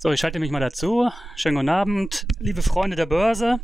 So, ich schalte mich mal dazu. Schönen guten Abend, liebe Freunde der Börse.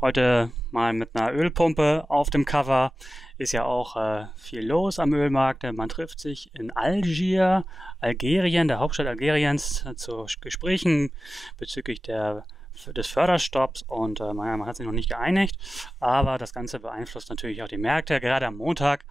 Heute mal mit einer Ölpumpe auf dem Cover. Ist ja auch äh, viel los am Ölmarkt. Man trifft sich in Algier, Algerien, der Hauptstadt Algeriens, zu Gesprächen bezüglich der, des Förderstopps und äh, man hat sich noch nicht geeinigt. Aber das Ganze beeinflusst natürlich auch die Märkte. Gerade am Montag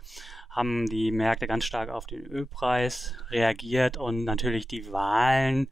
haben die Märkte ganz stark auf den Ölpreis reagiert und natürlich die Wahlen.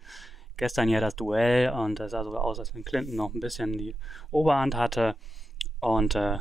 Gestern ja das Duell und es sah so aus, als wenn Clinton noch ein bisschen die Oberhand hatte und äh,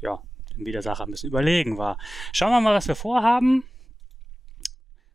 ja, dem Widersacher ein bisschen überlegen war. Schauen wir mal, was wir vorhaben.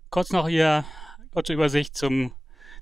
Kurz noch hier, kurze Übersicht zum,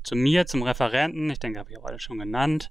zu mir, zum Referenten. Ich denke, habe ich auch alles schon genannt.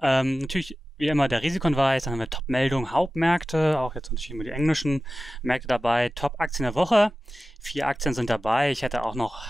Ähm, natürlich wie immer der Risikohinweis, dann haben wir Top-Meldungen, Hauptmärkte, auch jetzt natürlich immer die englischen Märkte dabei, Top-Aktien der Woche. Vier Aktien sind dabei. Ich hätte auch noch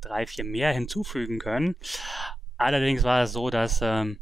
drei, vier mehr hinzufügen können. Allerdings war es so, dass, ähm,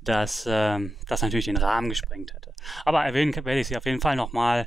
dass ähm, das natürlich den Rahmen gesprengt hätte. Aber erwähnen werde ich sie auf jeden Fall nochmal,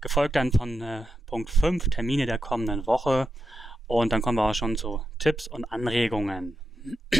gefolgt dann von äh, Punkt 5, Termine der kommenden Woche. Und dann kommen wir auch schon zu Tipps und Anregungen.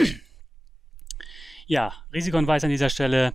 ja, Risikohinweis an dieser Stelle.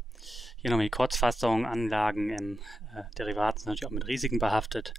Hier nochmal die Kurzfassung. Anlagen im äh, Derivat sind natürlich auch mit Risiken behaftet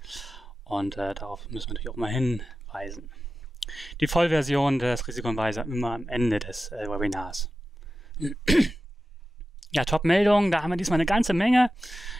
und äh, darauf müssen wir natürlich auch mal hinweisen. Die Vollversion des Risikohinweiser immer am Ende des äh, Webinars. Ja, Top-Meldungen, da haben wir diesmal eine ganze Menge.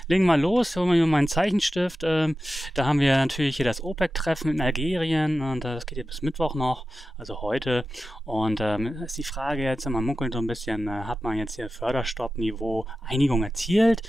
Legen wir los, holen wir mal einen Zeichenstift. Ähm, da haben wir natürlich hier das OPEC-Treffen in Algerien und äh, das geht ja bis Mittwoch noch, also heute. Und ähm, ist die Frage jetzt, man munkelt so ein bisschen, äh, hat man jetzt hier Förderstoppniveau Einigung erzielt?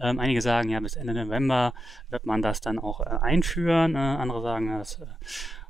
Ähm, einige sagen ja, bis Ende November wird man das dann auch äh, einführen. Äh, andere sagen, das äh,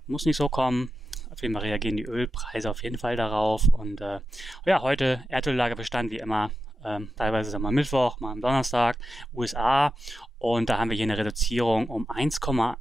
muss nicht so kommen. Auf jeden Fall reagieren die Ölpreise auf jeden Fall darauf. Und äh, ja, heute Erdöllagerbestand wie immer ähm, teilweise es mal Mittwoch, mal am Donnerstag, USA. Und da haben wir hier eine Reduzierung um 1,8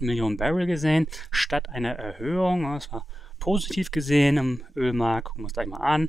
Millionen Barrel gesehen, statt einer Erhöhung. Das war positiv gesehen im Ölmarkt. Gucken wir uns gleich mal an.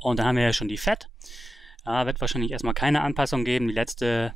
Und da haben wir ja schon die FED. Ja, wird wahrscheinlich erstmal keine Anpassung geben. Die letzte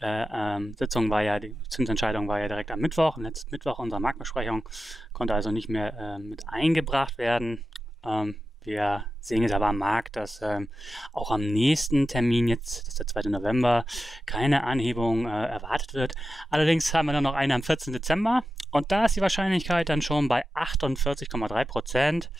äh, ähm, Sitzung war ja, die Zinsentscheidung war ja direkt am Mittwoch, am letzten Mittwoch unserer Marktbesprechung, konnte also nicht mehr äh, mit eingebracht werden. Ähm, wir sehen jetzt aber am Markt, dass ähm, auch am nächsten Termin, jetzt das ist der 2. November, keine Anhebung äh, erwartet wird. Allerdings haben wir dann noch eine am 14. Dezember und da ist die Wahrscheinlichkeit dann schon bei 48,3 Prozent.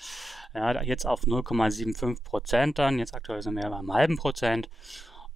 Ja, jetzt auf 0,75 Prozent dann, jetzt aktuell sind wir beim halben Prozent.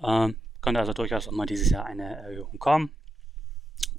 Ähm, könnte also durchaus auch mal dieses Jahr eine Erhöhung kommen.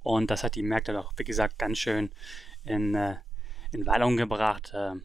Und das hat die Märkte doch, wie gesagt, ganz schön in, äh, in Wallung gebracht. Äh,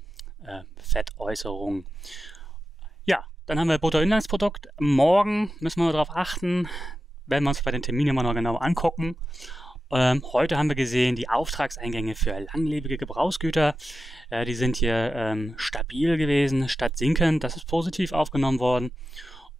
äh, Fettäußerung. Ja, dann haben wir Bruttoinlandsprodukt. Morgen müssen wir darauf achten, werden wir uns bei den Terminen immer noch genau angucken. Ähm, heute haben wir gesehen, die Auftragseingänge für langlebige Gebrauchsgüter, äh, die sind hier ähm, stabil gewesen, statt sinkend. Das ist positiv aufgenommen worden.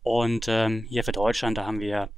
Und ähm, hier für Deutschland, da haben wir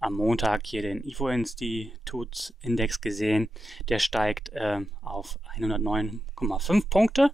am Montag hier den IFO-Institutsindex gesehen. Der steigt äh, auf 109,5 Punkte.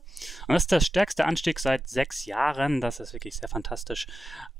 Und das ist der stärkste Anstieg seit sechs Jahren. Das ist wirklich sehr fantastisch.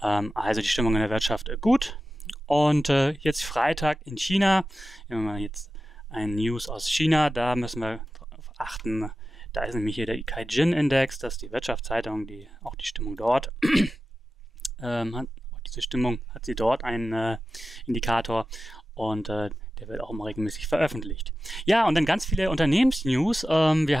Ähm, also die Stimmung in der Wirtschaft äh, gut. Und äh, jetzt Freitag in China. Wenn wir jetzt ein News aus China, da müssen wir darauf achten. Da ist nämlich hier der Kaijin-Index, das ist die Wirtschaftszeitung, die auch die Stimmung dort ähm, diese Stimmung hat sie dort einen äh, Indikator und äh, der wird auch immer regelmäßig veröffentlicht. Ja, und dann ganz viele Unternehmensnews. Ähm, wir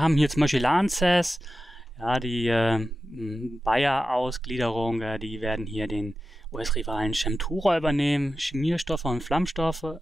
haben hier zum Beispiel Lances, ja, die äh, Bayer-Ausgliederung, äh, die werden hier den US-Rivalen Chemtura übernehmen. Schmierstoffe und Flammstoffe,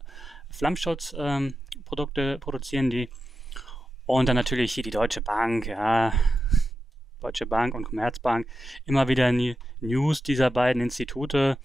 Flammschutzprodukte ähm, produzieren die. Und dann natürlich hier die Deutsche Bank, ja, Deutsche Bank und Commerzbank, immer wieder News dieser beiden Institute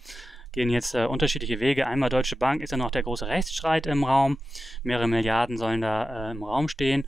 gehen jetzt äh, unterschiedliche Wege. Einmal Deutsche Bank ist ja noch der große Rechtsstreit im Raum. Mehrere Milliarden sollen da äh, im Raum stehen,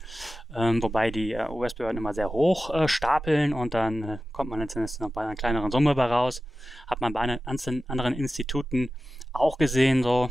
ähm, wobei die äh, US-Behörden immer sehr hoch äh, stapeln und dann äh, kommt man letztendlich noch bei einer kleineren Summe bei raus. Hat man bei anderen Instituten auch gesehen, so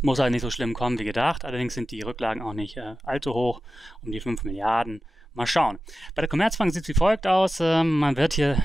muss halt nicht so schlimm kommen wie gedacht. Allerdings sind die Rücklagen auch nicht äh, allzu hoch, um die 5 Milliarden. Mal schauen. Bei der Commerzbank sieht es wie folgt aus. Ähm, man wird hier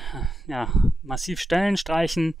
ja, massiv Stellen streichen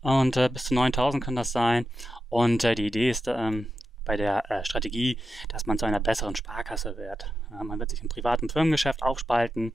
und äh, bis zu 9000 können das sein. Und äh, die Idee ist, ähm, bei der äh, Strategie, dass man zu einer besseren Sparkasse wird. Man wird sich im privaten Firmengeschäft aufspalten.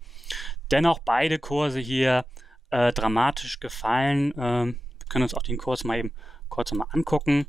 Dennoch beide Kurse hier dramatisch gefallen. Ähm, wir können uns auch den Kurs mal eben kurz mal angucken.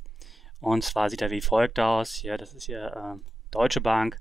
Und zwar sieht er wie folgt aus. Hier, das ist hier Deutsche Bank.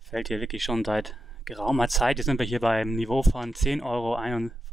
Fällt hier wirklich schon seit geraumer Zeit. Jetzt sind wir hier beim Niveau von 10,16 Euro,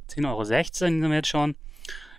10 Euro sind wir jetzt schon.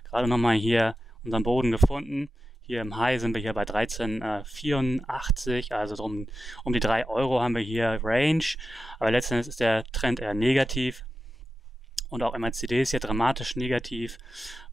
Gerade nochmal hier unseren Boden gefunden. Hier im High sind wir hier bei 13,84, also drum, um die 3 Euro haben wir hier Range. Aber letztendlich ist der Trend eher negativ. Und auch MACD ist hier dramatisch negativ.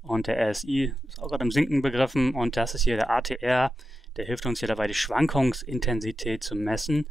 Und der RSI ist auch gerade im Sinken begriffen. Und das ist hier der ATR. Der hilft uns hier dabei, die Schwankungsintensität zu messen.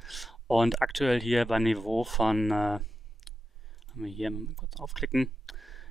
Und aktuell hier beim Niveau von, äh, wir hier kurz aufklicken,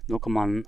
0,18.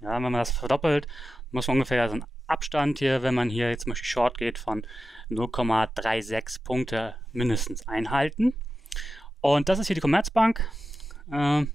Ja, wenn man das verdoppelt, muss man ungefähr so einen Abstand hier, wenn man hier jetzt zum Beispiel Short geht, von 0,36 Punkte mindestens einhalten. Und das ist hier die Commerzbank. Äh,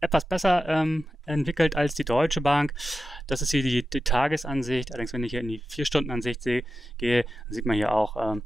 etwas besser ähm, entwickelt als die Deutsche Bank. Das ist hier die, die Tagesansicht. Allerdings, wenn ich hier in die 4-Stunden-Ansicht gehe, sieht man hier auch, ähm,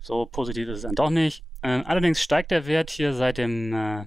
so positiv ist es dann doch nicht. Äh, allerdings steigt der Wert hier seit dem äh,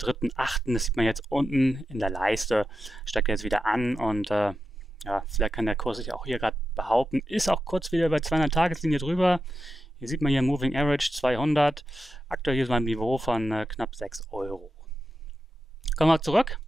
3.8., das sieht man jetzt unten in der Leiste, steigt er jetzt wieder an und äh, ja, vielleicht kann der Kurs sich auch hier gerade behaupten. Ist auch kurz wieder bei 200 Tageslinie drüber. Hier sieht man hier Moving Average 200. Aktuell hier ist mein Niveau von äh, knapp 6 Euro. Kommen wir zurück.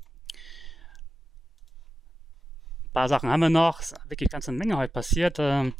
Ein paar Sachen haben wir noch. Ist wirklich ganz eine Menge heute passiert. Ähm,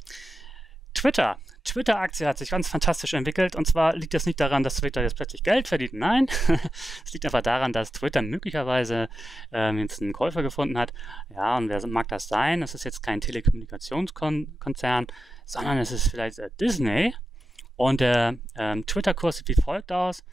Twitter. Twitter-Aktie hat sich ganz fantastisch entwickelt. Und zwar liegt das nicht daran, dass Twitter jetzt plötzlich Geld verdient. Nein, es liegt einfach daran, dass Twitter möglicherweise ähm, jetzt einen Käufer gefunden hat. Ja, und wer mag das sein? Es ist jetzt kein Telekommunikationskonzern, sondern es ist vielleicht äh, Disney. Und der ähm, Twitter-Kurs sieht wie folgt aus.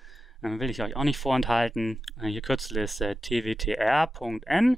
Ähm, will ich euch auch nicht vorenthalten. Äh, hier Kürzel ist äh, twtr.n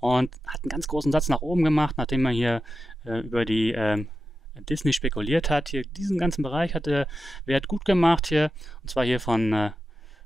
und hat einen ganz großen Satz nach oben gemacht, nachdem er hier äh, über die ähm, Disney spekuliert hat. Hier diesen ganzen Bereich hat der Wert gut gemacht hier. Und zwar hier von äh,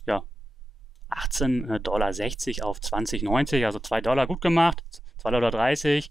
ja, 18,60 äh, Dollar auf 20,90, also 2 Dollar gut gemacht, 2,30 Dollar.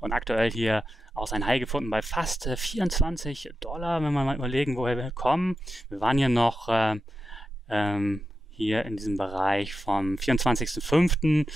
Und aktuell hier auch sein High gefunden bei fast äh, 24 Dollar, wenn wir mal überlegen, woher wir kommen. Wir waren hier noch äh, ähm, hier in diesem Bereich vom 24.05.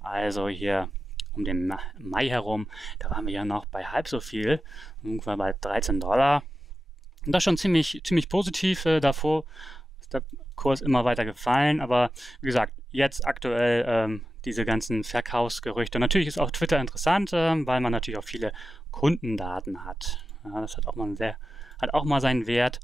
Also hier um den Mai herum, da waren wir ja noch bei halb so viel, ungefähr bei 13 Dollar. Und das schon ziemlich, ziemlich positiv. Äh, davor ist der Kurs immer weiter gefallen, aber wie gesagt, jetzt aktuell ähm, diese ganzen Verkaufsgerüchte. Natürlich ist auch Twitter interessant, äh, weil man natürlich auch viele Kundendaten hat. Ja, das hat auch mal sehr, hat auch mal seinen Wert.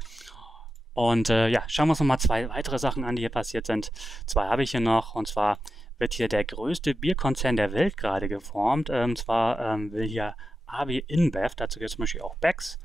Und äh, ja, schauen wir uns noch mal zwei weitere Sachen an, die hier passiert sind. Zwei habe ich hier noch, und zwar wird hier der größte Bierkonzern der Welt gerade geformt. Ähm, zwar ähm, will hier AB InBev, dazu gehört zum Beispiel auch Becks.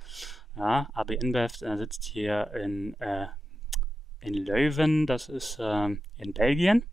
Ja, AB InBev äh, sitzt hier in, äh, in Leuven, das ist ähm, in Belgien,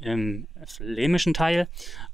im flämischen Teil.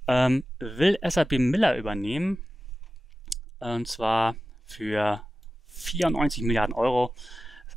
Ähm, will SAP Miller übernehmen, und zwar für 94 Milliarden Euro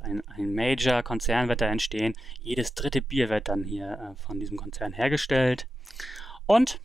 ein, ein Major-Konzern wird da entstehen. Jedes dritte Bier wird dann hier äh, von diesem Konzern hergestellt. Und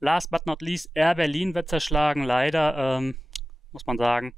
last but not least, Air Berlin wird zerschlagen, leider, ähm, muss man sagen.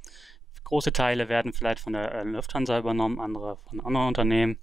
Große Teile werden vielleicht von der äh, Lufthansa übernommen, andere von anderen Unternehmen.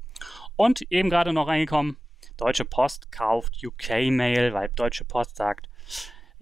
Und eben gerade noch reingekommen, Deutsche Post kauft UK Mail, weil Deutsche Post sagt,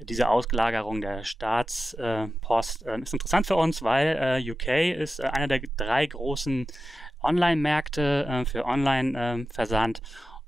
diese Auslagerung der Staatspost äh, ist interessant für uns, weil äh, UK ist äh, einer der drei großen Online-Märkte äh, für Online-Versand.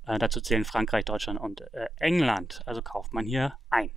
Äh, dazu zählen Frankreich, Deutschland und äh, England. Also kauft man hier ein.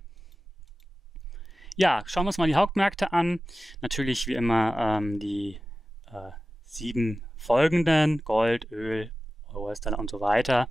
Ja, schauen wir uns mal die Hauptmärkte an. Natürlich wie immer ähm, die sieben folgenden: Gold, Öl, Euro-US-Dollar und so weiter.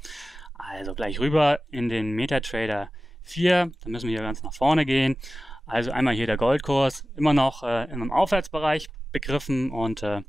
Also gleich rüber in den MetaTrader 4. Dann müssen wir hier ganz nach vorne gehen. Also einmal hier der Goldkurs, immer noch äh, in einem Aufwärtsbereich begriffen und äh,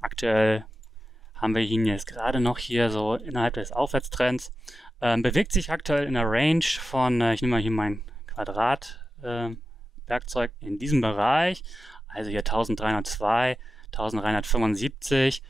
aktuell haben wir ihn jetzt gerade noch hier so innerhalb des Aufwärtstrends. Ähm, bewegt sich aktuell in der Range von, äh, ich nehme mal hier mein Quadratwerkzeug äh, in diesem Bereich, also hier 1302, 1375.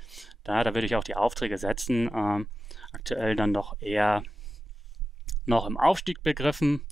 Da, da würde ich auch die Aufträge setzen. Ähm, aktuell dann doch eher noch im Aufstieg begriffen,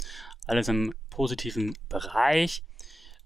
alles im positiven Bereich.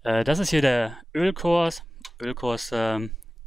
Äh, das ist hier der Ölkurs. Ölkurs äh,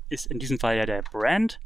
ist in diesem Fall ja der Brand.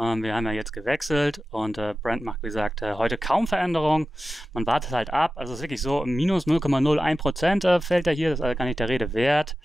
Ähm, wir haben ja jetzt gewechselt und äh, Brand macht, wie gesagt, äh, heute kaum Veränderung. Man wartet halt ab. Also es ist wirklich so, minus 0,01% äh, fällt er hier. Das ist also gar nicht der Rede wert.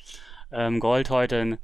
Ähm, Gold heute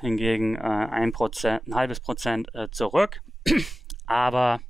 hingegen ein, Prozent, ein halbes Prozent zurück. Aber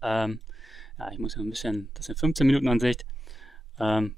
ähm, ja, ich muss hier ein bisschen, das sind 15 Minuten Ansicht. Ähm,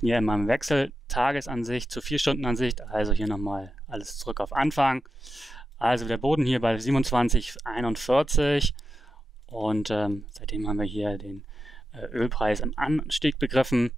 hier in meinem Wechsel Tagesansicht zu 4 Stunden Ansicht. Also hier nochmal alles zurück auf Anfang. Also der Boden hier bei 27,41 und ähm, seitdem haben wir hier den äh, Ölpreis im Anstieg begriffen.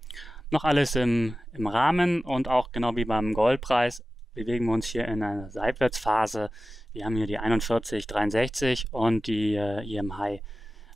Noch alles im, im Rahmen und auch genau wie beim Goldpreis bewegen wir uns hier in einer Seitwärtsphase. Wir haben hier die 41,63 und die äh, hier im High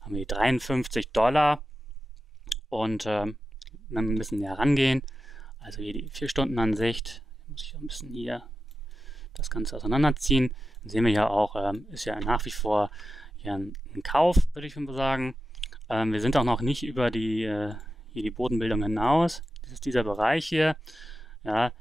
haben wir die 53 Dollar und äh, dann ein bisschen näher rangehen. Also hier die 4-Stunden-Ansicht. Muss ich ein bisschen hier das Ganze auseinanderziehen. Dann sehen wir ja auch, ähm, ist ja nach wie vor hier ein, ein Kauf, würde ich sagen. Ähm, wir sind auch noch nicht über die, äh, hier die Bodenbildung hinaus. Das ist dieser Bereich hier. Ja,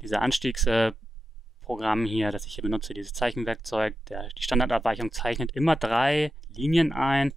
dieser Anstiegsprogramm äh, hier, das ich hier benutze, dieses Zeichenwerkzeug, der, die Standardabweichung zeichnet immer drei Linien ein.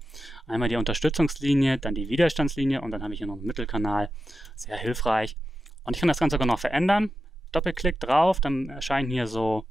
Einmal die Unterstützungslinie, dann die Widerstandslinie und dann habe ich hier noch einen Mittelkanal. Sehr hilfreich. Und ich kann das Ganze sogar noch verändern. Doppelklick drauf, dann erscheinen hier so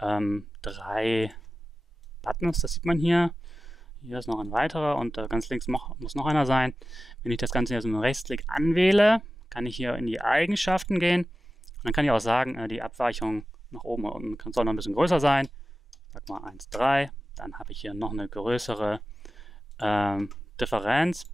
ähm, drei Buttons, das sieht man hier. Hier ist noch ein weiterer und äh, ganz links noch, muss noch einer sein. Wenn ich das Ganze so mit Rechtsklick anwähle, kann ich hier in die Eigenschaften gehen. Und dann kann ich auch sagen, äh, die Abweichung nach oben und unten soll noch ein bisschen größer sein. Sag mal 1, 3. Dann habe ich hier noch eine größere ähm, Differenz.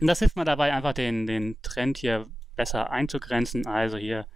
Und das hilft mir dabei, einfach den, den Trend hier besser einzugrenzen. Also hier,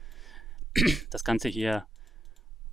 das Ganze hier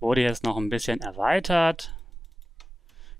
wurde jetzt noch ein bisschen erweitert.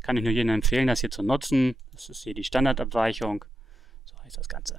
Kann ich nur jedem empfehlen, das hier zu nutzen. Das ist hier die Standardabweichung. So heißt das Ganze.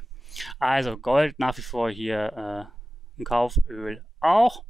Also Gold nach wie vor hier äh, ein Kauföl auch.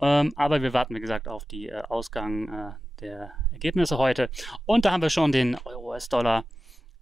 Ähm, aber wir warten, wie gesagt, auf die äh, Ausgang äh, der Ergebnisse heute. Und da haben wir schon den Euro-US-Dollar.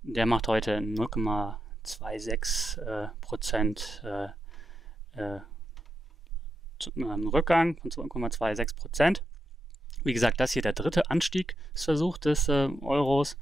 Der macht heute 0,26 äh, Prozent äh, äh, einem Rückgang von 2,26 Prozent. Wie gesagt, das hier der dritte Anstiegsversuch des äh, Euros.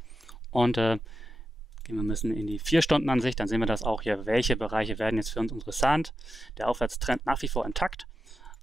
Und gehen wir müssen in die 4-Stunden-Ansicht, dann sehen wir das auch hier, welche Bereiche werden jetzt für uns interessant. Der Aufwärtstrend nach wie vor intakt.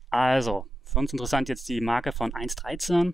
Also, für uns interessant jetzt die Marke von 1,13.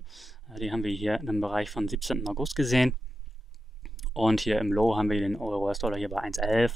Äh, die haben wir hier in einem Bereich von 17. August gesehen. Und hier im Low haben wir den Euro-US-Dollar hier bei 1,11.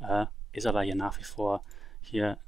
Äh, ist aber hier nach wie vor hier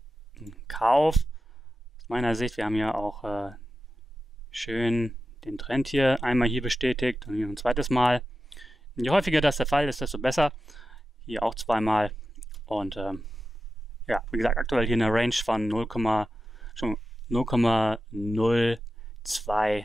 ein Kauf. Aus meiner Sicht, wir haben hier auch äh, schön den Trend hier einmal hier bestätigt und hier ein zweites Mal. Je häufiger das der Fall ist, desto besser. Hier auch zweimal. Und ähm, ja, wie gesagt, aktuell hier eine Range von 0,02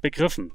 begriffen.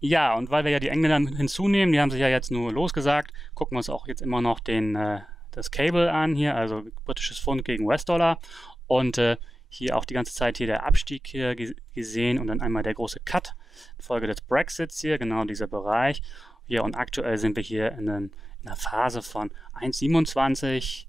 Ja, und weil wir ja die Engländer hinzunehmen, die haben sich ja jetzt nur losgesagt, gucken wir uns auch jetzt immer noch den, äh, das Cable an hier, also britisches Pfund gegen US-Dollar. Und äh, hier auch die ganze Zeit hier der Abstieg hier gesehen und dann einmal der große Cut, Folge des Brexits hier, genau dieser Bereich. Hier und aktuell sind wir hier in, in einer Phase von 1,27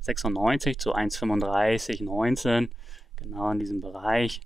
96 zu 1,35 19, genau in diesem Bereich.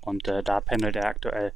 Und äh, da pendelt er aktuell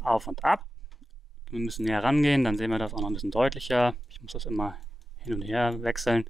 auf und ab. Wir müssen näher rangehen, dann sehen wir das auch noch ein bisschen deutlicher. Ich muss das immer hin und her wechseln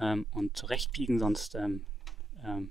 ähm, und zurechtbiegen, sonst ähm, ähm,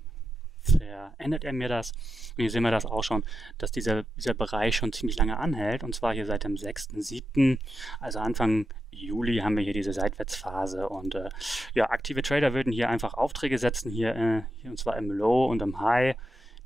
verändert er mir das. Und hier sehen wir das auch schon, dass dieser, dieser Bereich schon ziemlich lange anhält. Und zwar hier seit dem 6.7., also Anfang Juli haben wir hier diese Seitwärtsphase. Und äh, ja, aktive Trader würden hier einfach Aufträge setzen, hier, äh, hier und zwar im Low und im High.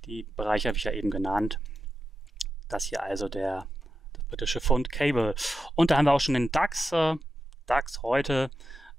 Die Bereiche habe ich ja eben genannt. Das hier also der, britische Pfund Cable. Und da haben wir auch schon den DAX. Äh, DAX heute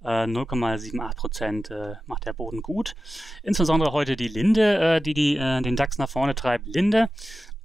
0,78% äh, äh, macht der Boden gut. Insbesondere heute die Linde, äh, die, die äh, den DAX nach vorne treibt. Linde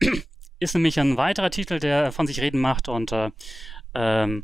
ist nämlich ein weiterer Titel, der von sich reden macht und äh, ähm,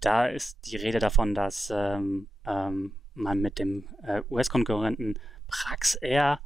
da ist die Rede davon, dass ähm, ähm, man mit dem äh, US-Konkurrenten Praxair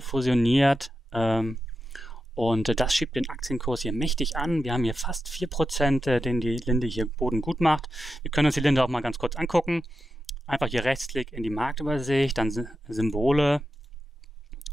fusioniert. Ähm, und das schiebt den Aktienkurs hier mächtig an. Wir haben hier fast 4%, den die Linde hier Boden gut macht. Wir können uns die Linde auch mal ganz kurz angucken einfach hier Rechtsklick in die Marktübersicht, dann Symbole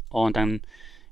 und dann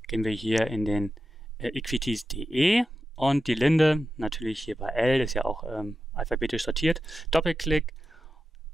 gehen wir hier in den äh, equities.de und die Linde, natürlich hier bei L, ist ja auch ähm, alphabetisch sortiert. Doppelklick,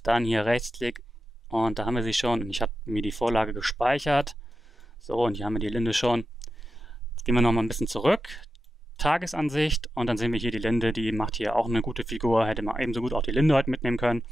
dann hier Rechtsklick und da haben wir sie schon und ich habe mir die Vorlage gespeichert. So, und hier haben wir die Linde schon. Jetzt gehen wir nochmal ein bisschen zurück. Tagesansicht und dann sehen wir hier die Linde, die macht hier auch eine gute Figur, hätte man ebenso gut auch die Linde heute mitnehmen können.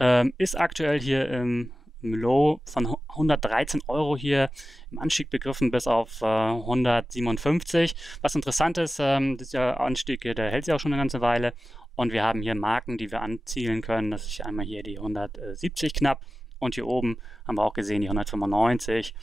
Ähm, ist aktuell hier im, im, Low von 113 Euro hier im Anstieg begriffen bis auf äh, 157. Was interessant ist, ähm, dieser Anstieg, der hält sich auch schon eine ganze Weile und wir haben hier Marken, die wir anzielen können. Das ist einmal hier die 170 knapp und hier oben haben wir auch gesehen die 195.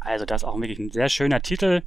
Also das ist auch wirklich ein sehr schöner Titel.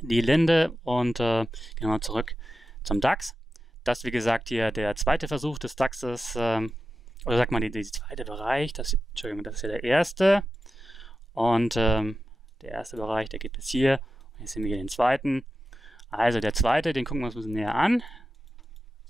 Die Linde und äh, gehen wir zurück zum DAX. Das, wie gesagt, hier der zweite Versuch des DAXes, äh, oder sagt man, die, die zweite Bereich, das, Entschuldigung, das ist ja der erste. Und ähm, der erste Bereich, der geht bis hier. Und jetzt sehen wir hier den zweiten. Also der zweite, den gucken wir uns ein bisschen näher an.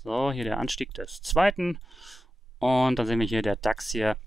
So, hier der Anstieg des zweiten. Und dann sehen wir hier der DAX hier.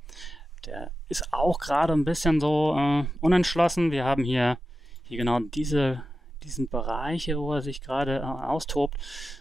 Der ist auch gerade ein bisschen so äh, unentschlossen. Wir haben hier, hier genau diese, diesen Bereich hier, wo er sich gerade äh, austobt.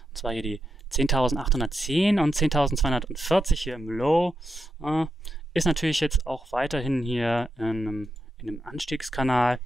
Und zwar hier die 10.810 und 10.240 hier im Low. Äh, ist natürlich jetzt auch weiterhin hier in einem, in einem Anstiegskanal,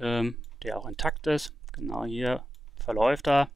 ähm, der auch intakt ist. Genau hier verläuft er.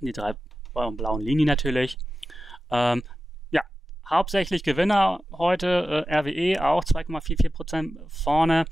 Die drei blauen Linien natürlich. Ähm, ja, hauptsächlich Gewinner heute. Äh, RWE auch 2,44% vorne.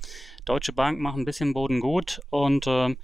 Deutsche Bank macht ein bisschen Boden gut. Und äh,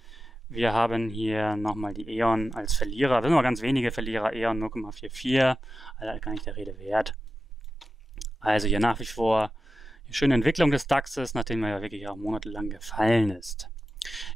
wir haben hier nochmal die E.ON als Verlierer. Das sind nur ganz wenige Verlierer. E.ON 0,44. Also gar nicht der Rede wert. Also hier nach wie vor eine schöne Entwicklung des DAXes, nachdem er ja wirklich auch monatelang gefallen ist.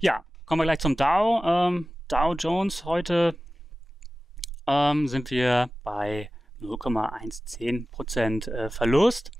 Ja, kommen wir gleich zum Dow. Ähm, Dow Jones heute ähm, sind wir bei 0,110% äh, Verlust.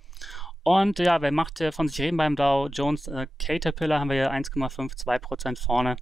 Und ja, wer macht äh, von sich reden beim Dow Jones äh, Caterpillar? Haben wir ja 1,52% vorne.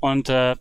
Und äh,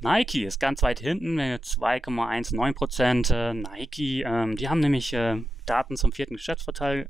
Nike ist ganz weit hinten, 2,19%. Äh, Nike, ähm, die haben nämlich äh, Daten zum vierten Geschäftsvorteil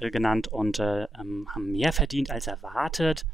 äh, genannt und ähm, haben mehr verdient als erwartet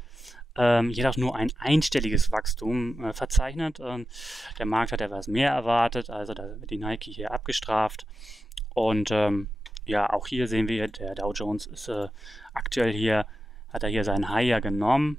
ähm, jedoch nur ein einstelliges Wachstum äh, verzeichnet. Der Markt hat etwas mehr erwartet, also da wird die Nike hier abgestraft. Und ähm, ja, auch hier sehen wir, der Dow Jones ist äh, aktuell hier, hat er hier seinen High ja genommen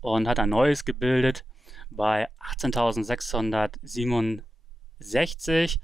und hat ein neues gebildet bei 18.667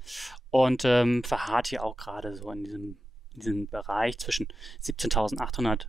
und ähm, verharrt hier auch gerade so in diesem, in diesem Bereich zwischen 17.800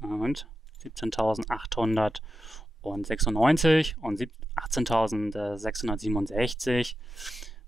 und 17.896 und 18.667.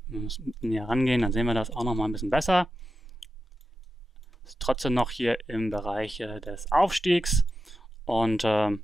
Wir müssen hier rangehen, dann sehen wir das auch noch mal ein bisschen besser. Ist trotzdem noch hier im Bereich äh, des Aufstiegs und ähm,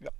ja,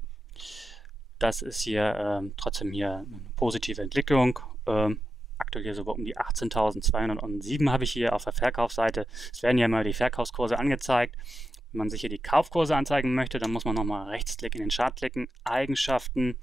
das ist hier ähm, trotzdem hier eine positive Entwicklung. Ähm, aktuell hier sogar um die 18.207 habe ich hier auf der Verkaufsseite. Es werden ja immer die Verkaufskurse angezeigt. Wenn man sich hier die Kaufkurse anzeigen möchte, dann muss man nochmal rechtsklick in den Chart klicken, Eigenschaften,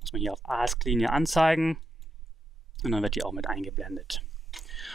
muss man hier auf Ask-Linie anzeigen und dann wird die auch mit eingeblendet.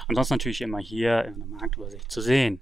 Ansonsten natürlich immer hier in der Marktübersicht zu sehen.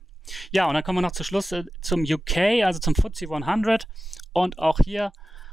Ja, und dann kommen wir noch zum Schluss äh, zum UK, also zum FTSE 100 und auch hier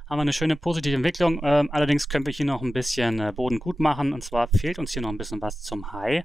haben wir eine schöne positive Entwicklung. Ähm, allerdings können wir hier noch ein bisschen äh, Boden gut machen und zwar fehlt uns hier noch ein bisschen was zum High.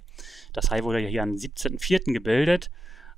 Das High wurde ja hier am 17.04. gebildet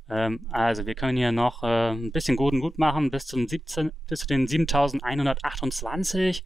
ähm, also wir können hier noch äh, ein bisschen guten gut machen bis, zum 17, bis zu den 7128.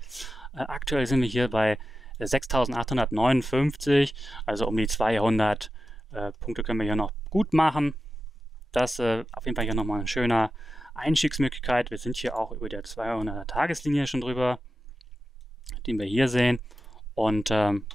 Äh, aktuell sind wir hier bei 6859, also um die 200 äh, Punkte können wir hier noch gut machen. Das äh, auf jeden Fall hier nochmal ein schöner Einstiegsmöglichkeit. Wir sind hier auch über der 200er Tageslinie schon drüber, den wir hier sehen. Und ähm,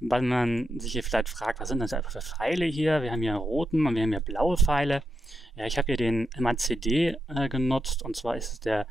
weil man sich hier vielleicht fragt, was sind das einfach für Pfeile hier? Wir haben hier roten und wir haben hier blaue Pfeile. Ja, ich habe hier den MACD äh, genutzt und zwar ist es der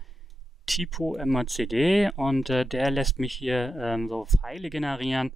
Typo MACD und äh, der lässt mich hier ähm, so Pfeile generieren.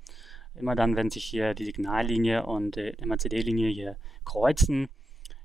Immer dann, wenn sich hier die Signallinie und die MACD-Linie hier kreuzen.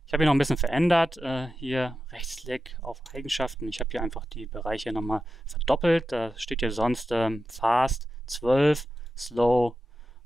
Ich habe hier noch ein bisschen verändert. Äh, hier Rechtsklick auf Eigenschaften. Ich habe hier einfach die Bereiche nochmal verdoppelt. Da steht hier sonst ähm, Fast 12, Slow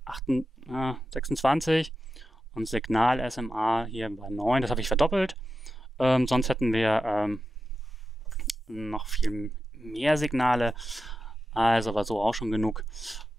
8, äh, 26 und Signal SMA hier bei 9. Das habe ich verdoppelt. Ähm, sonst hätten wir ähm, noch viel mehr Signale. Also war so auch schon genug.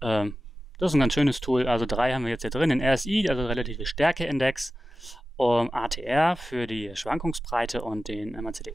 Ähm, das ist ein ganz schönes Tool. Also drei haben wir jetzt hier drin. Den RSI, also relative Stärkeindex, um ATR für die Schwankungsbreite und den MACD.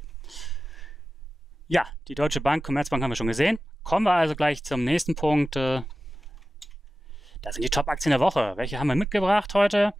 Ja, die Deutsche Bank, Commerzbank haben wir schon gesehen. Kommen wir also gleich zum nächsten Punkt. Äh, das sind die Top-Aktien der Woche. Welche haben wir mitgebracht heute?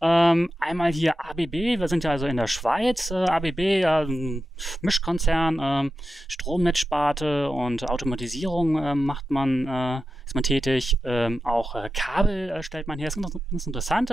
Ähm, einmal hier ABB, wir sind ja also in der Schweiz. Äh, ABB, ein Mischkonzern, äh, Stromnetzsparte und Automatisierung äh, macht man, äh, ist man tätig. Ähm, auch äh, Kabel äh, stellt man her. Das ist ganz interessant.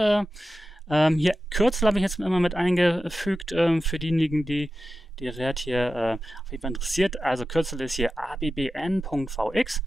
Ähm, hier Kürzel habe ich jetzt immer mit eingefügt ähm, für diejenigen, die die Wert hier auf jeden Fall interessiert. Also Kürzel ist hier abbn.vx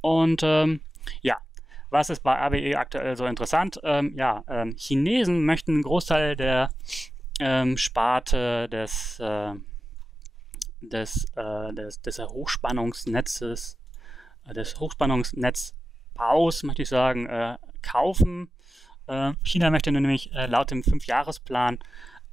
und ähm, ja, was ist bei ABE aktuell so interessant? Ähm, ja, ähm, Chinesen möchten einen Großteil der ähm, Sparte des, äh, des, äh, des, des Hochspannungsnetzes, äh, des Hochspannungsnetzbaus, möchte ich sagen, äh, kaufen. Äh, China möchte nämlich äh, laut dem Fünfjahresplan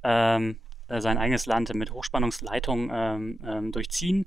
ähm, sein eigenes Land mit Hochspannungsleitungen ähm, ähm, durchziehen.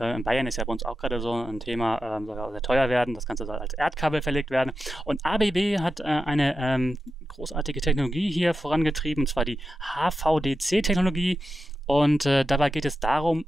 Äh, in Bayern ist ja bei uns auch gerade so ein Thema, ähm, soll ja sehr teuer werden. Das Ganze soll als Erdkabel verlegt werden. Und ABB hat äh, eine ähm, großartige Technologie hier vorangetrieben, und zwar die HVDC-Technologie. Und äh, dabei geht es darum,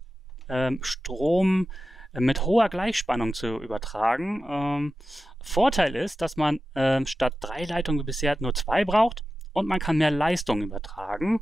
ähm, Strom mit hoher Gleichspannung zu übertragen. Ähm, Vorteil ist, dass man ähm, statt drei Leitungen bisher nur zwei braucht und man kann mehr Leistung übertragen.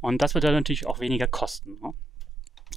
Und das wird dann natürlich auch weniger kosten. Ne?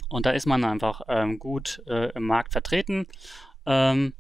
Und da ist man einfach ähm, gut äh, im Markt vertreten. Ähm,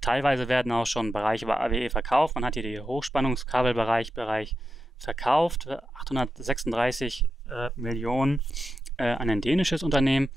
teilweise werden auch schon Bereiche bei AWE verkauft. Man hat hier den Hochspannungskabelbereich Bereich verkauft, 836 äh, Millionen äh, an ein dänisches Unternehmen.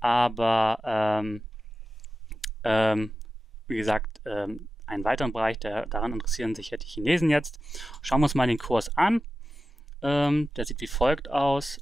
Aber ähm, ähm wie gesagt, ähm, einen weiteren Bereich, der, daran interessieren sich ja die Chinesen jetzt. Schauen wir uns mal den Kurs an. Ähm, der sieht wie folgt aus.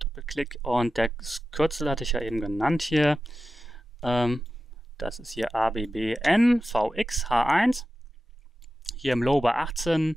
Doppelklick und der Kürzel hatte ich ja eben genannt hier. Ähm, das ist hier ABBN VX H1. Hier im Low bei 18.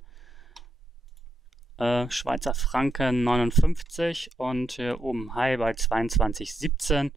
Äh, Schweizer Franken 59 und hier oben High bei 22,17.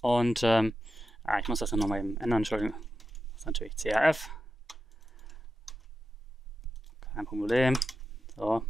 Und ähm, ah, ich muss das nochmal eben ändern, Entschuldigung. Das ist natürlich CRF. Kein Problem. So.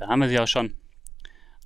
Da haben wir sie auch schon.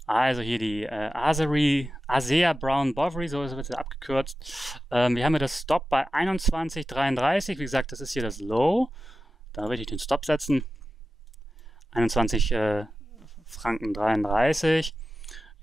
Also hier die äh, Azeri, Asea Brown Bovary, so wird sie abgekürzt. Ähm, wir haben hier das Stop bei 21,33. Wie gesagt, das ist hier das Low. Da würde ich den Stop setzen. 21 äh, Franken 33.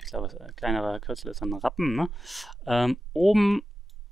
Ich glaube, das kleinere Kürzel ist ein Rappen. Ne? Ähm, oben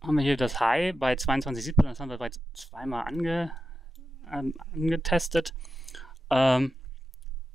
haben wir hier das High bei 22,17. Das haben wir bereits zweimal ange, ähm, angetestet. Ähm,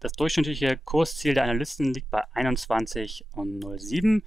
das durchschnittliche Kursziel der Analysten liegt bei 21,07.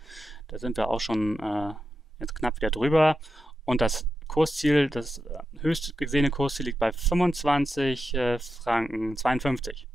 Da sind wir auch schon äh, jetzt knapp wieder drüber. Und das Kursziel, das äh, höchst gesehene Kursziel liegt bei 25 äh, Franken 52.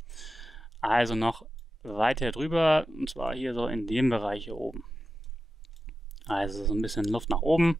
Also noch weiter drüber, und zwar hier so in dem Bereich hier oben. Also so ein bisschen Luft nach oben.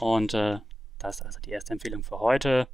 Und äh, das ist also die erste Empfehlung für heute.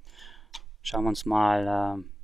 Schauen wir uns mal äh,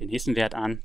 den nächsten Wert an.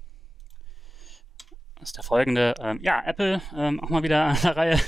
Das ist der folgende. Ähm, ja, Apple ähm, auch mal wieder an der Reihe,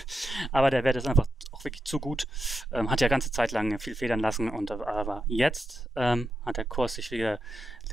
aber der Wert ist einfach auch wirklich zu gut. Ähm, hat ja ganze Zeit lang viel federn lassen und aber jetzt ähm, hat der Kurs sich wieder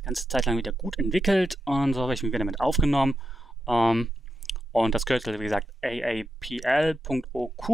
ganze Zeit lang wieder gut entwickelt und so habe ich mich wieder mit aufgenommen. Ähm, und das Kürzel, wie gesagt, aapl.oq.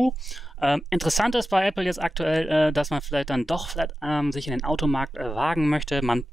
Ähm, interessant ist bei Apple jetzt aktuell, äh, dass man vielleicht dann doch vielleicht, sich in den Automarkt äh, wagen möchte. Man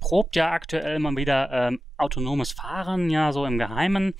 probt ja aktuell mal wieder ähm, autonomes Fahren, ja, so im Geheimen.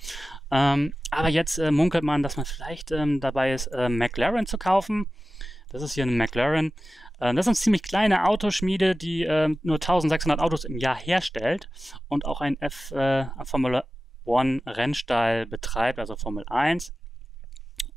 Ähm, aber jetzt äh, munkelt man, dass man vielleicht ähm, dabei ist, äh, McLaren zu kaufen. Das ist hier ein McLaren. Ähm, das ist eine ziemlich kleine Autoschmiede, die ähm, nur 1600 Autos im Jahr herstellt und auch ein F äh, Formula One Rennstall betreibt, also Formel 1.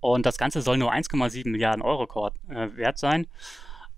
Und das Ganze soll nur 1,7 Milliarden Euro äh, wert sein.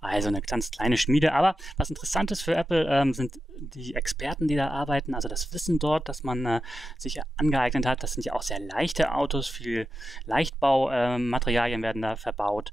Also eine ganz kleine Schmiede. Aber was interessant ist für Apple, ähm, sind die Experten, die da arbeiten. Also das Wissen dort, dass man äh, sich angeeignet hat. Das sind ja auch sehr leichte Autos. Viel Leichtbaumaterialien äh, werden da verbaut.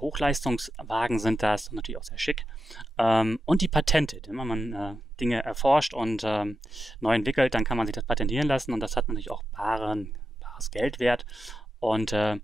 Hochleistungswagen sind das und natürlich auch sehr schick. Ähm, und die Patente. Wenn man äh, Dinge erforscht und ähm, neu entwickelt, dann kann man sich das patentieren lassen. Und das hat natürlich auch bares Geld wert. Und äh,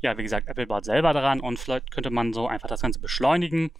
ja, wie gesagt, Apple baut selber daran und vielleicht könnte man so einfach das Ganze beschleunigen.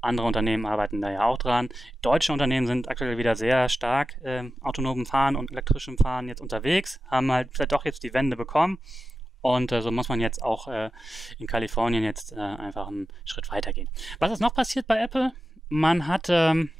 Andere Unternehmen arbeiten da ja auch dran. Deutsche Unternehmen sind aktuell wieder sehr stark äh, autonomen Fahren und elektrischem Fahren jetzt unterwegs, haben halt vielleicht doch jetzt die Wende bekommen. Und äh, so muss man jetzt auch äh, in Kalifornien jetzt äh, einfach einen Schritt weitergehen. Was ist noch passiert bei Apple? Man hat ähm,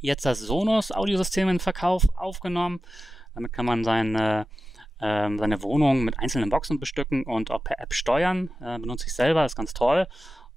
jetzt das Sonos Audiosystem in Verkauf aufgenommen. Damit kann man seine ähm, seine Wohnung mit einzelnen Boxen bestücken und auch per App steuern. Äh, benutze ich selber, ist ganz toll.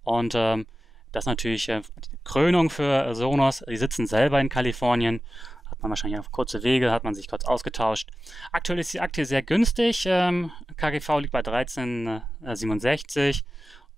Und ähm, das ist natürlich äh, die Krönung für Sonos. Die sitzen selber in Kalifornien. Hat man wahrscheinlich auf kurze Wege, hat man sich kurz ausgetauscht. Aktuell ist die Aktie sehr günstig. Ähm, KGV liegt bei 13,67.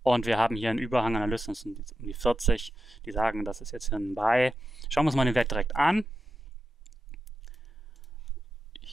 Und wir haben hier einen Überhang Analysten, das sind jetzt um die 40, die sagen, das ist jetzt hier ein Buy. Schauen wir uns mal den Wert direkt an.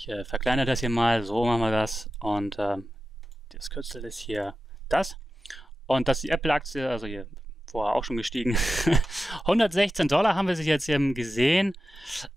Ich äh, verkleinere das hier mal, so machen wir das. Und äh, das Kürzel ist hier das. Und das ist die Apple-Aktie, also hier vorher auch schon gestiegen. 116 Dollar haben wir sich jetzt hier gesehen.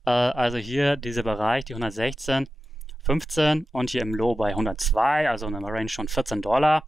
Äh, also hier dieser Bereich, die 116, 15 und hier im Low bei 102, also in einer Range von 14 Dollar.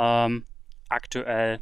Ähm, aktuell,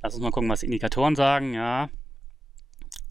lass uns mal gucken, was die Indikatoren sagen. Ja,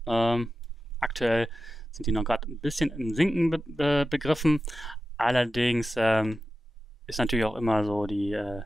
ähm, aktuell sind die noch gerade ein bisschen im Sinken be be begriffen. Allerdings ähm, ist natürlich auch immer so die äh,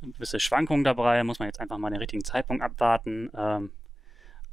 gewisse Schwankung dabei. Muss man jetzt einfach mal den richtigen Zeitpunkt abwarten, ähm,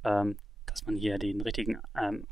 ähm, dass man hier den richtigen ähm,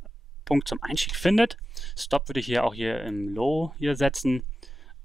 Punkt zum Einstieg findet. Stop würde ich hier auch hier im Low hier setzen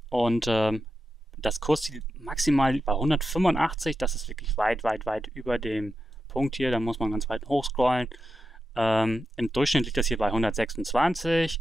und ähm, das Kursziel maximal bei 185. Das ist wirklich weit, weit, weit über dem Punkt hier. Da muss man ganz weit hochscrollen. Ähm, Im Durchschnitt liegt das hier bei 126.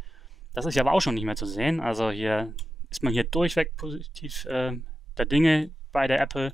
Das ist ja aber auch schon nicht mehr zu sehen. Also hier ist man hier durchweg positiv äh, der Dinge bei der Apple.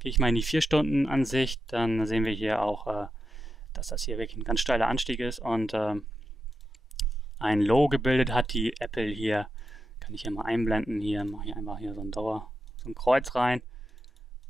Gehe ich mal in die 4-Stunden-Ansicht, dann sehen wir hier auch, äh, dass das hier wirklich ein ganz steiler Anstieg ist und äh, ein Low gebildet hat die Apple hier. Kann ich hier mal einblenden. Hier mache ich einfach hier so ein Dauer, so ein Kreuz rein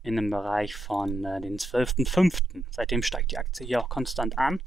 in dem Bereich von äh, den 12.05. Seitdem steigt die Aktie hier auch konstant an.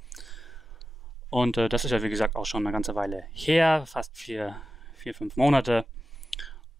Und äh, das ist ja wie gesagt auch schon eine ganze Weile her, fast vier, vier, fünf Monate.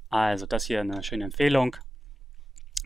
Also das hier eine schöne Empfehlung.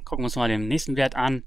Gucken wir uns mal den nächsten Wert an.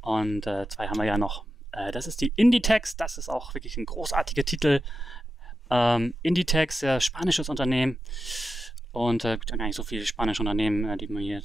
Und äh, zwei haben wir ja noch. Äh, das ist die Inditex. Das ist auch wirklich ein großartiger Titel. Ähm, Inditex, ja, spanisches Unternehmen. Und äh, gibt ja gar nicht so viele spanische Unternehmen, äh, die man hier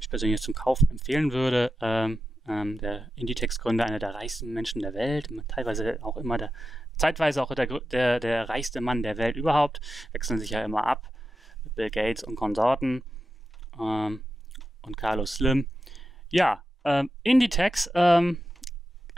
ich persönlich zum Kauf empfehlen würde. Ähm, ähm, der Inditex-Gründer, einer der reichsten Menschen der Welt, teilweise auch immer der zeitweise auch der, der, der reichste Mann der Welt überhaupt, wechseln sich ja immer ab. Bill Gates und Konsorten ähm, und Carlos Slim. Ja, ähm, Inditex ähm,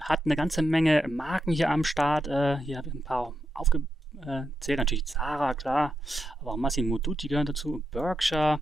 hat eine ganze Menge Marken hier am Start. Äh, hier habe ich ein paar aufgezählt. Natürlich Zara, klar, aber auch Massimo Dutti gehören dazu, Berkshire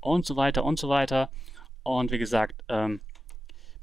und so weiter und so weiter. Und wie gesagt, ähm,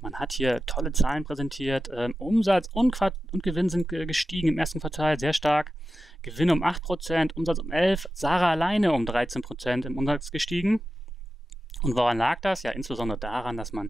man hat hier tolle Zahlen präsentiert. Ähm, Umsatz und, Quart und Gewinn sind gestiegen im ersten Quartal sehr stark. Gewinn um 8%, Umsatz um 11%, Sarah alleine um 13% im Umsatz gestiegen. Und woran lag das? Ja, insbesondere daran, dass man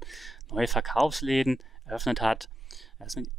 neue Verkaufsläden eröffnet hat.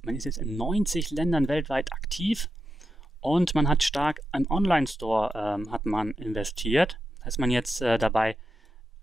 Man ist jetzt in 90 Ländern weltweit aktiv und man hat stark im Online-Store ähm, investiert. Da ist man jetzt äh, dabei,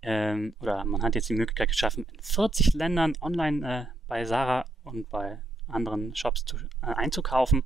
ähm, oder man hat jetzt die Möglichkeit geschaffen, in 40 Ländern online äh, bei Sarah und bei anderen Shops zu, äh, einzukaufen.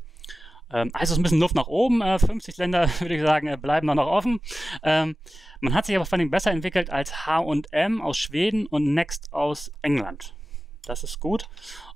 Ähm, also ist ein bisschen Luft nach oben. Äh, 50 Länder, würde ich sagen, äh, bleiben noch offen. Ähm, man hat sich aber vor allem besser entwickelt als H&M aus Schweden und Next aus England. Das ist gut.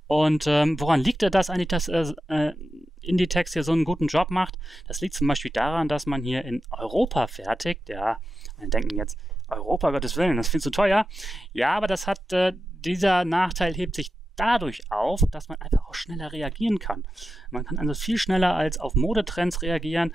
Und ähm, woran liegt das eigentlich, dass äh, äh, Inditex hier so einen guten Job macht? Das liegt zum Beispiel daran, dass man hier in Europa fertigt. Ja, wir denken jetzt, Europa, Gottes Willen, das viel zu teuer. Ja, aber das hat, äh, dieser Nachteil hebt sich dadurch auf, dass man einfach auch schneller reagieren kann. Man kann also viel schneller als auf Modetrends reagieren,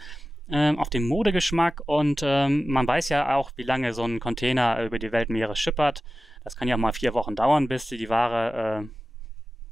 ähm, auf den Modegeschmack und ähm, man weiß ja auch, wie lange so ein Container über die Weltmeere schippert. Das kann ja auch mal vier Wochen dauern, bis die, die Ware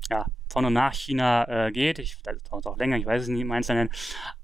ja, von und nach China äh, geht. Ich, das dauert auch länger, ich weiß es nicht im Einzelnen.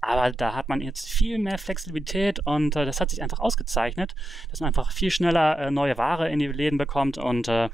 Aber da hat man jetzt viel mehr Flexibilität und äh, das hat sich einfach ausgezeichnet, dass man einfach viel schneller äh, neue Ware in die Läden bekommt und äh,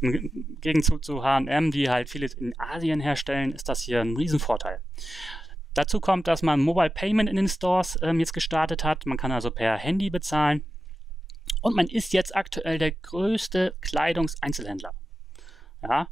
im Gegenzug zu HM, die halt vieles in Asien herstellen, ist das hier ein Riesenvorteil. Dazu kommt, dass man Mobile Payment in den Stores ähm, jetzt gestartet hat. Man kann also per Handy bezahlen. Und man ist jetzt aktuell der größte Kleidungseinzelhändler. Ja,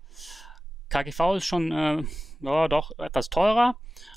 KGV ist schon äh, ja, doch etwas teurer,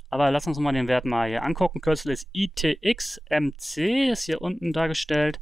aber lass uns mal den Wert mal hier angucken. Kürzel ist ITXMC, ist hier unten dargestellt.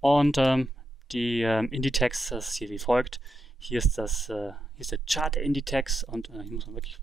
Und ähm, die ähm, Inditex, das ist hier wie folgt. Hier ist das, äh, hier ist der Chart der Inditex und äh, ich muss mal wirklich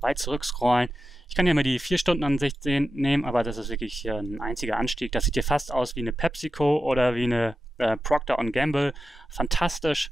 weit zurück scrollen. Ich kann hier mal die 4-Stunden-Ansicht nehmen, aber das ist wirklich hier ein einziger Anstieg. Das sieht hier fast aus wie eine PepsiCo oder wie eine äh, Procter Gamble. Fantastisch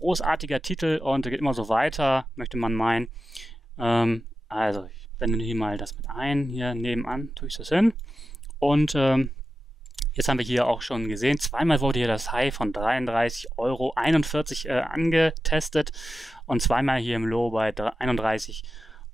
großartiger Titel und geht immer so weiter, möchte man meinen. Ähm, also, ich blende hier mal das mit ein. Hier nebenan tue ich das hin. Und ähm, jetzt haben wir hier auch schon gesehen, zweimal wurde hier das High von 33,41 Euro äh, angetestet und zweimal hier im Low bei 31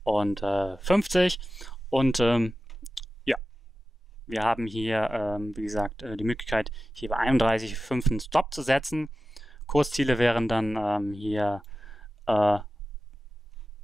und äh, 50. Und ähm, ja, wir haben hier, ähm, wie gesagt, äh, die Möglichkeit, hier bei 31,5 einen Stop zu setzen. Kursziele wären dann ähm, hier, äh,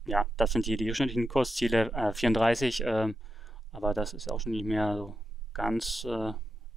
ja, das sind hier die durchschnittlichen Kursziele, äh, 34, äh, aber das ist auch schon nicht mehr so ganz äh,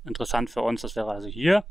interessant für uns. Das wäre also hier.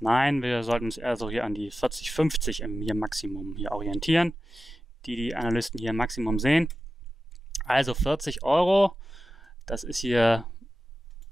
Nein, wir sollten uns eher so hier an die 40, 50 im hier Maximum hier orientieren, die die Analysten hier Maximum sehen. Also 40 Euro, das ist hier,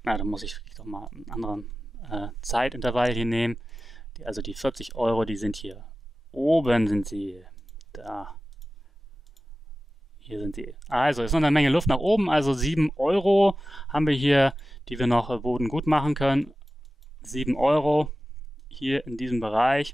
na, da muss ich doch mal einen anderen äh, Zeitintervall hier nehmen. Also die 40 Euro, die sind hier. Oben sind sie. Da. Hier sind sie. Also ist noch eine Menge Luft nach oben. Also 7 Euro haben wir hier, die wir noch Boden gut machen können. 7 Euro hier in diesem Bereich,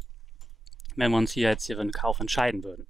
wenn wir uns hier jetzt hier für einen Kauf entscheiden würden.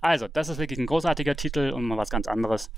Also, das ist wirklich ein großartiger Titel und mal was ganz anderes.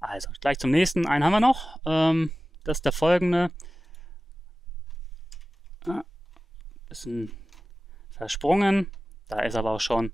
Also, gleich zum nächsten. Einen haben wir noch. Ähm, das ist der folgende bisschen versprungen. Da ist aber auch schon,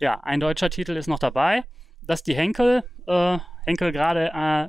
ja, ein deutscher Titel ist noch dabei. Das ist die Henkel. Äh, Henkel gerade äh,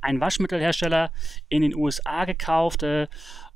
ein Waschmittelhersteller in den USA gekauft. Äh,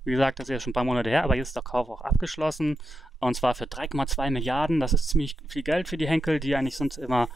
wie gesagt, das ist ja schon ein paar Monate her, aber jetzt ist der Kauf auch abgeschlossen. Und zwar für 3,2 Milliarden. Das ist ziemlich viel Geld für die Henkel, die eigentlich sonst immer,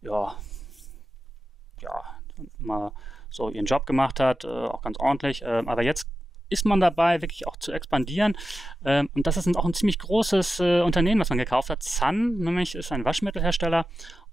ja, ja, immer so ihren Job gemacht hat, äh, auch ganz ordentlich. Ähm, aber jetzt ist man dabei, wirklich auch zu expandieren. Ähm, und das ist auch ein ziemlich großes äh, Unternehmen, was man gekauft hat. Sun, nämlich ist ein Waschmittelhersteller.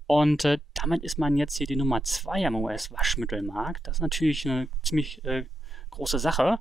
Und äh, damit ist man jetzt hier die Nummer 2 am US-Waschmittelmarkt. Das ist natürlich eine ziemlich äh, große Sache.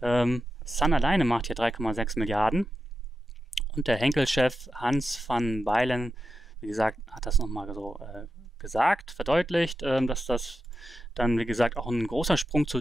Ähm, Sun alleine macht hier 3,6 Milliarden. Und der Henkel-Chef Hans van Beilen, wie gesagt, hat das nochmal so äh, gesagt, verdeutlicht, ähm, dass das dann, wie gesagt, auch ein großer Sprung zu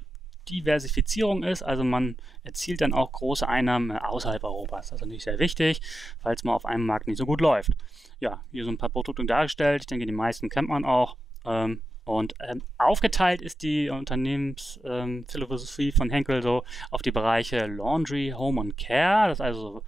Diversifizierung ist. Also man erzielt dann auch große Einnahmen äh, außerhalb Europas. Das ist natürlich sehr wichtig, falls man auf einem Markt nicht so gut läuft. Ja, hier so ein paar Produkte dargestellt. Ich denke, die meisten kennt man auch. Ähm, und ähm, aufgeteilt ist die Unternehmensphilosophie ähm, von Henkel so auf die Bereiche Laundry, Home und Care, das ist also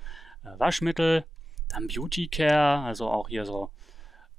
äh, Waschmittel, dann Beauty Care, also auch hier so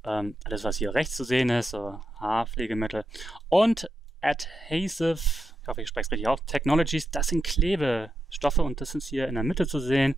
ähm, alles, was hier rechts zu sehen ist, so Haarpflegemittel und Adhesive ich hoffe, ich spreche es richtig auf, Technologies, das sind Klebestoffe und das ist hier in der Mitte zu sehen.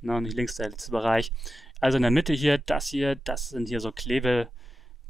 Na, hier links der letzte Bereich. Also in der Mitte hier, das hier, das sind hier so Klebe,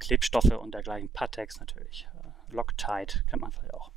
Klebstoffe und dergleichen. Patex natürlich. Äh, Loctite kennt man vielleicht auch.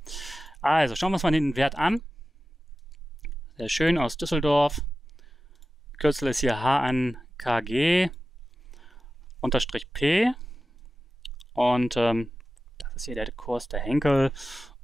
Also schauen wir uns mal den Wert an. Sehr schön aus Düsseldorf. Kürzel ist hier HNKG unterstrich P. Und ähm, das ist hier der Kurs der Henkel.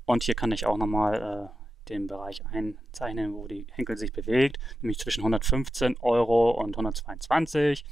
Und hier kann ich auch nochmal äh, den Bereich einzeichnen, wo die Henkel sich bewegt, nämlich zwischen 115 Euro und 122.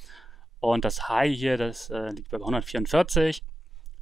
Und das High hier, das äh, liegt bei 144.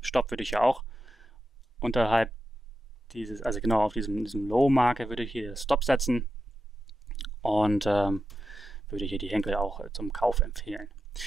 Stopp würde ich ja auch unterhalb dieses, also genau auf diesem, diesem Low-Marke würde ich hier Stop setzen und ähm, würde hier die Henkel auch äh, zum Kauf empfehlen.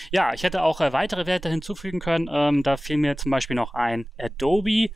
Ja, ich hätte auch äh, weitere Werte hinzufügen können. Ähm, da fiel mir zum Beispiel noch ein Adobe.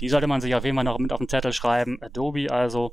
Die sollte man sich auf jeden Fall noch mit auf den Zettel schreiben. Adobe also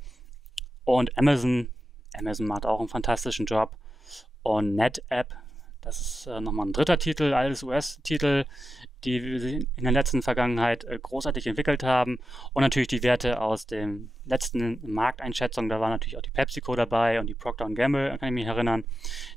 und Amazon. Amazon macht auch einen fantastischen Job. Und NetApp, das ist äh, nochmal ein dritter Titel, alles US-Titel die sich in der letzten Vergangenheit äh, großartig entwickelt haben. Und natürlich die Werte aus den letzten Markteinschätzungen. Da war natürlich auch die PepsiCo dabei und die Procter Gamble, kann ich mich erinnern.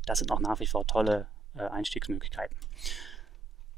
Das sind auch nach wie vor tolle äh, Einstiegsmöglichkeiten.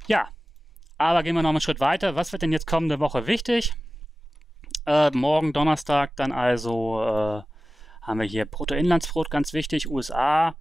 Ja, aber gehen wir noch einen Schritt weiter. Was wird denn jetzt kommende Woche wichtig? Äh, morgen Donnerstag dann also äh, haben wir hier Bruttoinlandsbrot, ganz wichtig, USA.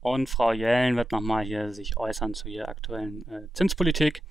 Und Frau Jellen wird nochmal hier sich äußern zu ihrer aktuellen äh, Zinspolitik.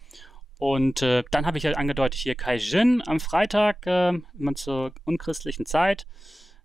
Und äh, dann habe ich ja angedeutet hier Kai Jin am Freitag, äh, immer zur unchristlichen Zeit,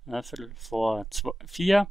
äh, Viertel vor zwei, vier.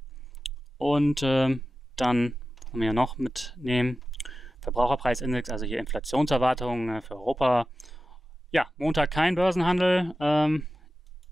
Und dann haben wir ja noch mitnehmen Verbraucherpreisindex, also hier Inflationserwartungen äh, für Europa. Ja, Montag kein Börsenhandel, ähm,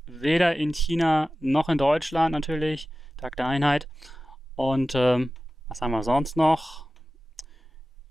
weder in China noch in Deutschland natürlich, Tag der Einheit. Und ähm, was haben wir sonst noch?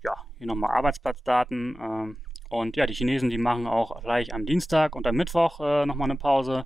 Ja, hier nochmal Arbeitsplatzdaten. Ähm, und ja, die Chinesen, die machen auch gleich am Dienstag und am Mittwoch äh, nochmal eine Pause.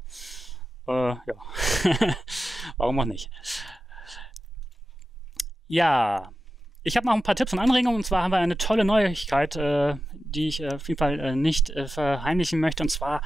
Äh, ja, warum auch nicht? Ja, ich habe noch ein paar Tipps und Anregungen. Und zwar haben wir eine tolle Neuigkeit, äh, die ich äh, auf jeden Fall äh, nicht äh, verheimlichen möchte. Und zwar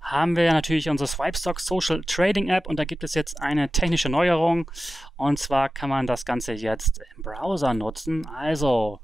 haben wir natürlich unsere Swipestock Social Trading App und da gibt es jetzt eine technische Neuerung. Und zwar kann man das Ganze jetzt im Browser nutzen. Also,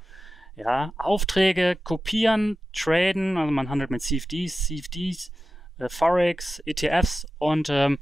ja, Aufträge kopieren, traden. Also man handelt mit CFDs, CFDs, äh, Forex, ETFs und ähm,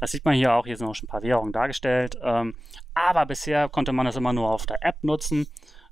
das sieht man hier auch, hier sind auch schon ein paar Währungen dargestellt. Ähm, aber bisher konnte man das immer nur auf der App nutzen,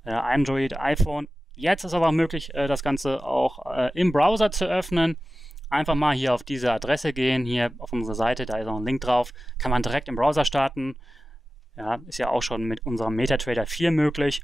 äh, Android, iPhone. Jetzt ist aber möglich, äh, das Ganze auch äh, im Browser zu öffnen. Einfach mal hier auf diese Adresse gehen, hier auf unsere Seite, da ist auch ein Link drauf. Kann man direkt im Browser starten. Ja, ist ja auch schon mit unserem MetaTrader 4 möglich.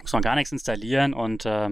Muss man gar nichts installieren und äh,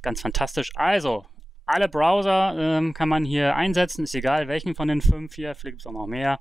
ganz fantastisch. Also, alle Browser ähm, kann man hier einsetzen, ist egal welchen von den fünf hier, vielleicht gibt es auch noch mehr.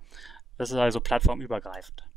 Das ist also plattformübergreifend.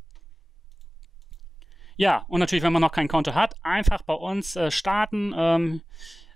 Ja, und natürlich, wenn man noch kein Konto hat, einfach bei uns äh, starten. Ähm,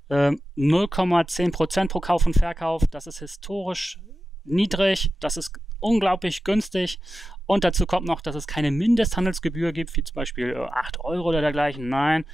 äh, 0,10% pro Kauf und Verkauf, das ist historisch niedrig, das ist unglaublich günstig. Und dazu kommt noch, dass es keine Mindesthandelsgebühr gibt, wie zum Beispiel äh, 8 Euro oder dergleichen. Nein,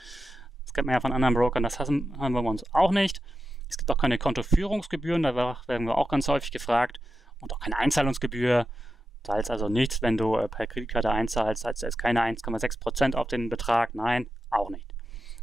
das kennt man ja von anderen Brokern, das haben wir bei uns auch nicht. Es gibt auch keine Kontoführungsgebühren, da werden wir auch ganz häufig gefragt. Und auch keine Einzahlungsgebühr. Zahlst also nichts, wenn du äh, per Kreditkarte einzahlst, zahlst du jetzt keine 1,6% auf den Betrag. Nein, auch nicht.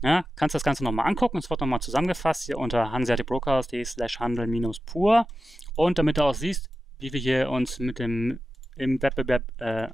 Ja, kannst das Ganze nochmal angucken. Es wird nochmal zusammengefasst hier unter hanseaticbrokers.de slash handel minus pur. Und damit du auch siehst, wie wir hier uns mit dem im Wettbewerb äh,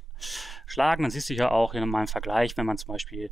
schlagen, dann siehst du hier auch hier nochmal einen Vergleich, wenn man zum Beispiel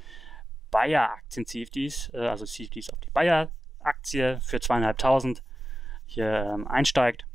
Bayer-Aktien CFDs, äh, also CFDs auf die Bayer Aktie für zweieinhalbtausend hier ähm, einsteigt,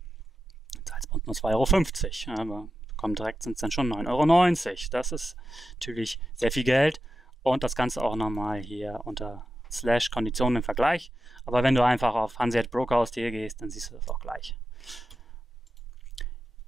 man nur 2,50 Euro. Aber kommen direkt sind es dann schon 9,90 Euro. Das ist natürlich sehr viel Geld. Und das Ganze auch nochmal hier unter Slash Konditionen im Vergleich. Aber wenn du einfach auf hanseatbrokerhaus.de gehst, dann siehst du das auch gleich.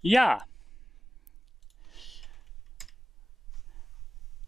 Ja.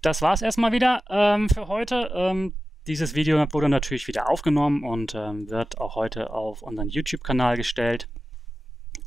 Das war es erstmal wieder ähm, für heute. Ähm, dieses Video wurde natürlich wieder aufgenommen und ähm, wird auch heute auf unseren YouTube-Kanal gestellt.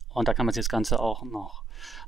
Und da kann man sich das Ganze auch noch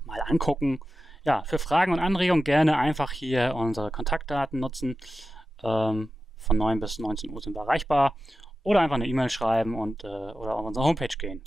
mal angucken. Ja, für Fragen und Anregungen gerne einfach hier unsere Kontaktdaten nutzen. Ähm, von 9 bis 19 Uhr sind wir erreichbar. Oder einfach eine E-Mail schreiben und, äh, oder auf unsere Homepage gehen.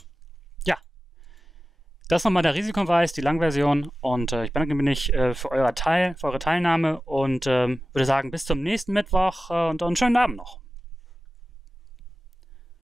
Das nochmal der Risikohinweis, die Langversion. Und äh, ich bedanke mich äh, für, euer Teil, für eure Teilnahme und ähm, würde sagen, bis zum nächsten Mittwoch äh, und einen schönen Abend noch.